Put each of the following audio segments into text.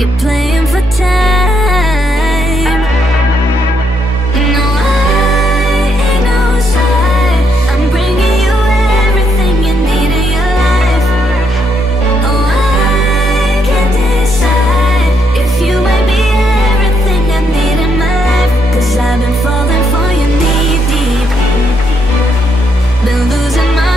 You're playing for time.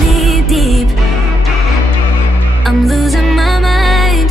knee deep. I'm losing my mind.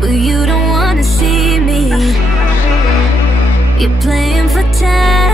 But you don't wanna see me. You're playing for time.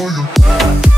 for you.